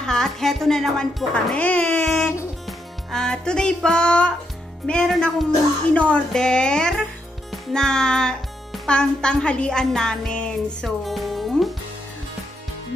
lahat. Heto na naman po kami. Uh, today po, meron akong in-order na pangtanghalian namin. So,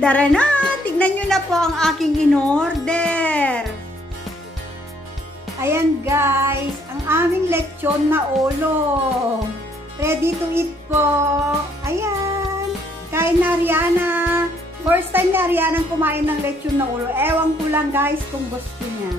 dara na! Tignan nyo na po ang aking in-order. Ayan guys, ang aming lechon na olo. Ready to eat po. Ayan. Kain na Rihanna. First time na Rihanna kumain ng lechon na ulo. Ewan ko lang guys kung gusto niya.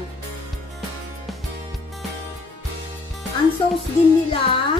Ang sauce din nila,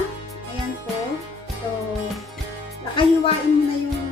ayan po. So, nakahiwain mo na yung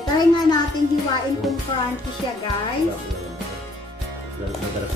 Itry nga natin hiwain kung crunchy siya guys.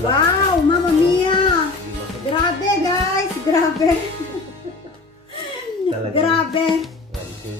Wow, mama mia! Grabe guys, grabe. grabe.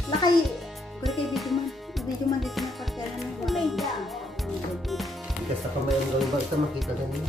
Lakay, kuri kay video man. Video man dito na partera na. God. Kasi sa kamay ang gawin ba ito makita ganun?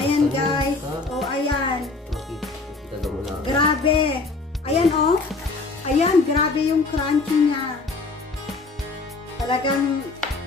Ayan guys. Oh, ayan. Makita daw mo na. Grabe. Ayan oh. Ayan, grabe yung crunchy niya. Talagang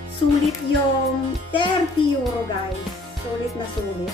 sulit yung 30 euro guys. Sulit na sulit.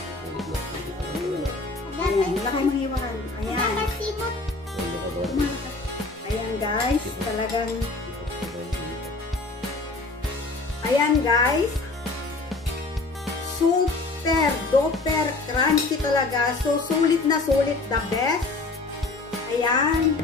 Ayan, lakay mo hiwakan. Ayan. Ayan guys, talagang Ayan guys. Super, doper, crunchy talaga. So, sulit na sulit. The best. Ayan.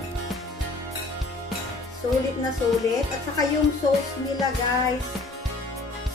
Sulit na sulit. At saka yung sauce nila guys.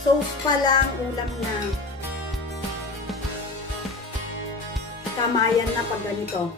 Sauce pa lang, ulam na. Kamayan na pag ganito.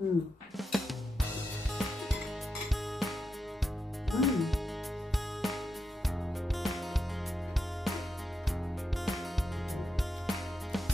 Mm.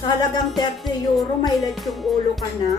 Sa halagang 30 euro, may lechong ulo ka na.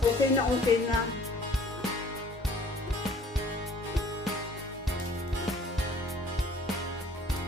Okay na okay na.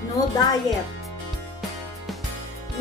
No diet.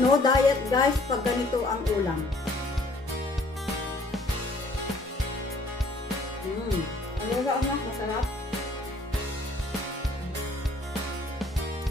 No diet guys pag ganito ang ulam. Mm. Ano ba ang masarap?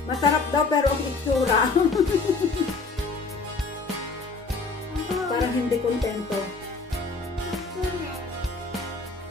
Masarap daw pero ang itsura. Parang hindi kontento.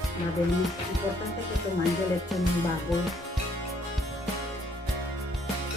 Sabi mo, importante ito man, lechon ng baboy.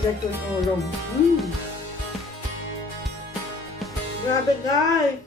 Lechon ulong. Mm. Grabe guys!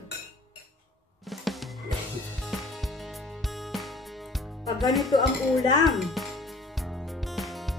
Pag ganito ang ulam,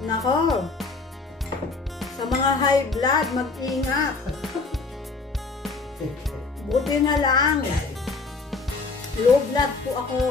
nako, sa mga high blood, mag-ingat. Buti na lang. Low blood po ako.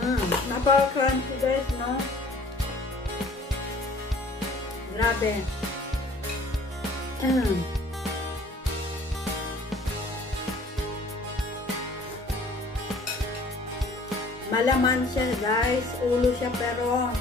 Mm, napaka-crunchy guys, no? Grabe. Mm. Malaman siya guys. Ulo siya pero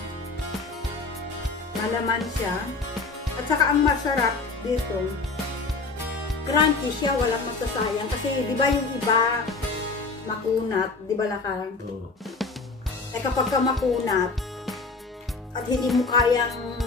malaman siya. At saka ang masarap dito, crunchy siya. Walang masasayang. Kasi di ba yung iba makunat, di ba lakang? Oo. Eh kapag ka makunat at hindi mo kayang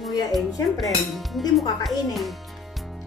nguyain, syempre, hindi mo kakainin.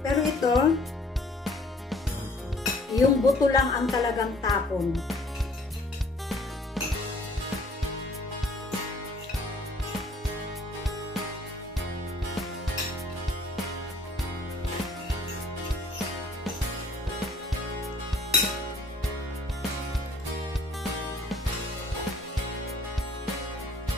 Pero ito, yung buto lang ang talagang tapon.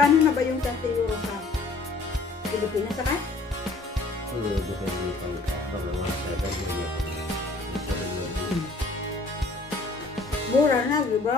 Magkano na ba yung 30 euro sa Pilipinas saka? Oo, depende pang baka mga seven na seven na Mura na, di ba?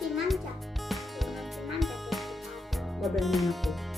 Si Manta. Si Manta. Babay na ako.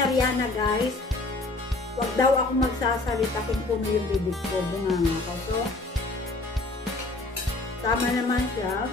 Ariana guys, wag daw ako magsasalita kung puno yung bibig ko, bunganga ko. So, tama naman siya.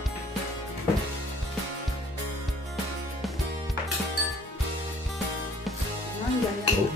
Ayan, ganyan. Oh.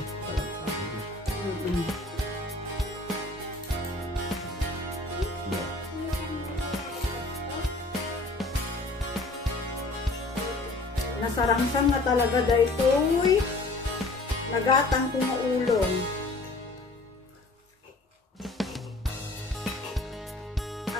Mm-mm. Yeah. Nasarangsang na talaga dahito. Uy, nagatang ko nga ulong.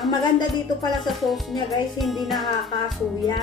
Ang maganda dito pala sa sauce niya guys, hindi nakakasuya.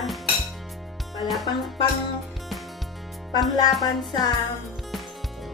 Pala pang pang panglaban sa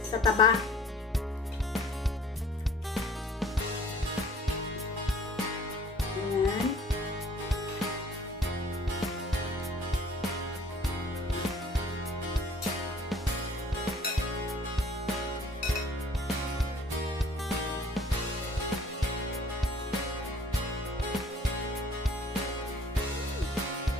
sa taba.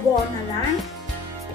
Pogo na lang.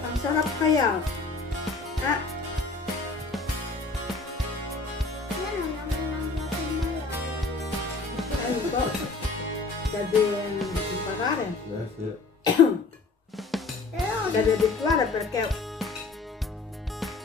Ang sarap kaya. Ah, ano ba? Jadi, pagare. That's it. Jadi abituare perché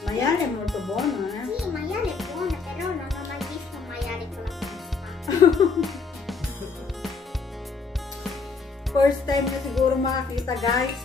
maiale è molto buono, eh? Sì, maiale è buono, però non ho mai visto un maiale con la testa. First time na siguro makakita, guys.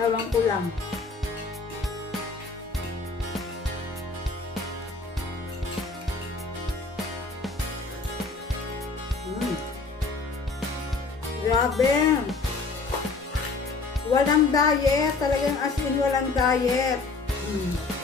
Ewan ko lang. Mm. Grabe. Walang diet. Talagang as in walang diet. Mm.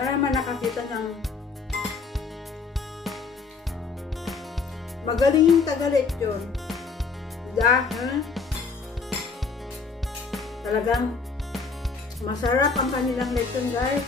Wala naman nakakita ng magaling yung tagalit yun. Dahil talagang masarap ang kanilang lechon guys.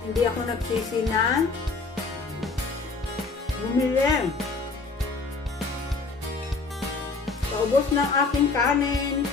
Hindi ako nagsisi na bumili. Paubos ng aking kanin.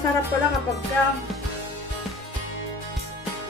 Masarap pala kapag ka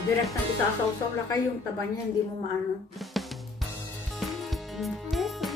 direct ang isasawsaw lang kayo yung taba niya, hindi mo maano. Mm. Piace.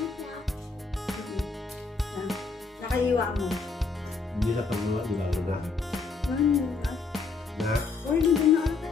Yan. Nakaiwa mo. Hindi na paggawa nilalo na. Mm. Na, Uy, hindi na ata.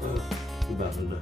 uh, iba ko na.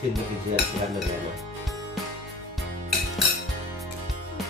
Kinakisiyan siya na relo.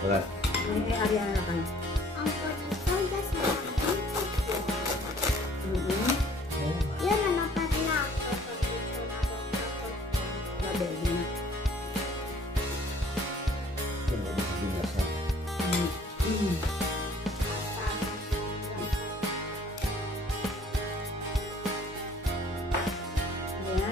Wala. Ay, ay, Ariana na kayo. Un po' di soldi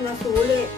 na sulit.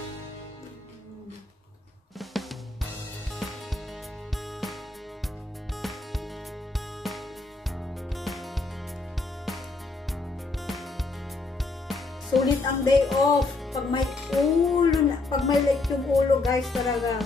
Sulit ang day off. Pag may ulo, na, pag may late yung ulo, guys, talaga.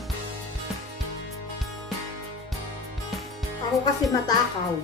Ako kasi matakaw.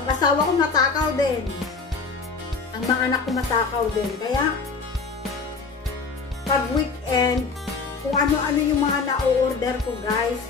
Ang asawa ko matakaw din. Ang mga anak ko matakaw din. Kaya, pag weekend, kung ano-ano yung mga na-order ko guys.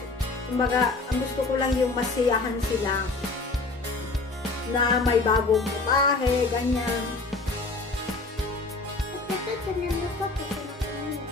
Kumbaga, ang gusto ko lang yung masiyahan sila na may bagong putahe, ganyan. Ito, tinanong ko, tinanong ko.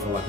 Bawa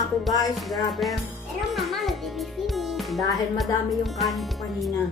na ako guys, grabe. Pero mama, nag-finish. Dahil madami yung kanin ko kanina.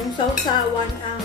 Yung sausawan ang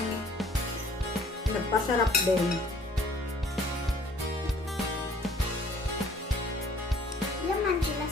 nagpasarap din. Laman sila.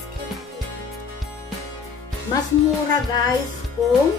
Mas mura guys kung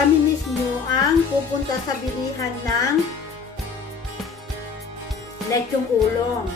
kami mismo ang pupunta sa bilihan ng lechong ulong.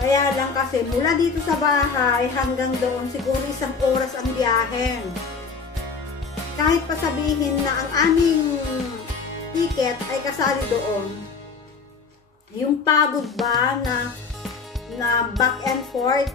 Kaya lang kasi mula dito sa bahay hanggang doon siguro isang oras ang biyahe. Kahit pa sabihin na ang aming ticket ay kasali doon. Yung pagod ba na na back and forth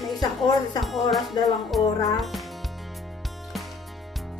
na isang oras, isang oras, dalawang oras.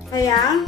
Kaya,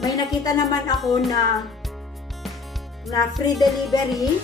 may nakita naman ako na na free delivery.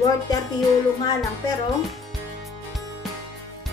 Worth 30 euro nga lang pero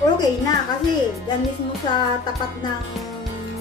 okay na kasi dyan mismo sa tapat ng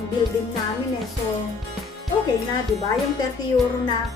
building namin eh. So okay na di ba? Yung 30 euro na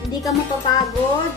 hindi ka mapapagod.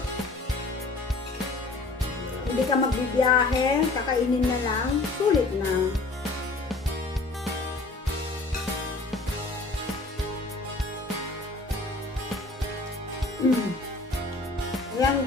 Hindi ka magbibiyahe, kakainin na lang, sulit na.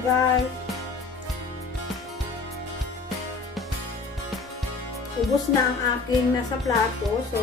Guys. Ubus na ang aking nasa plato. So,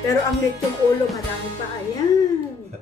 pero ang lechong ulo, marami pa. Ayan.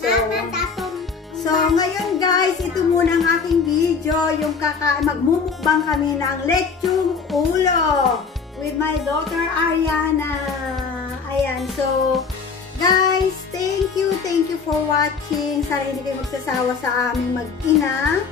So, So, ngayon guys, ito muna ang aking video. Yung kaka magmumukbang kami ng lechong ulo with my daughter Ariana. Ayan, so guys, thank you, thank you for watching. Sana hindi kayo magsasawa sa aming mag-ina.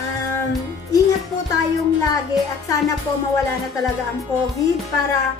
Um, ingat po tayong lagi at sana po mawala na talaga ang COVID para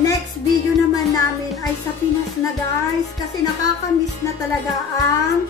next video naman namin ay sa Pinas na guys kasi nakakamiss na talaga ang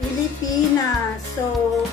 Pilipinas. So,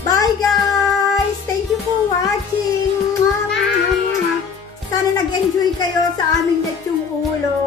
bye guys! Thank you for watching! Mwah. Sana nag-enjoy kayo sa aming lechong ulo.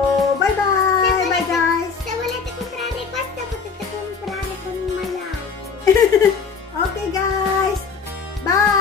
guys. Bye.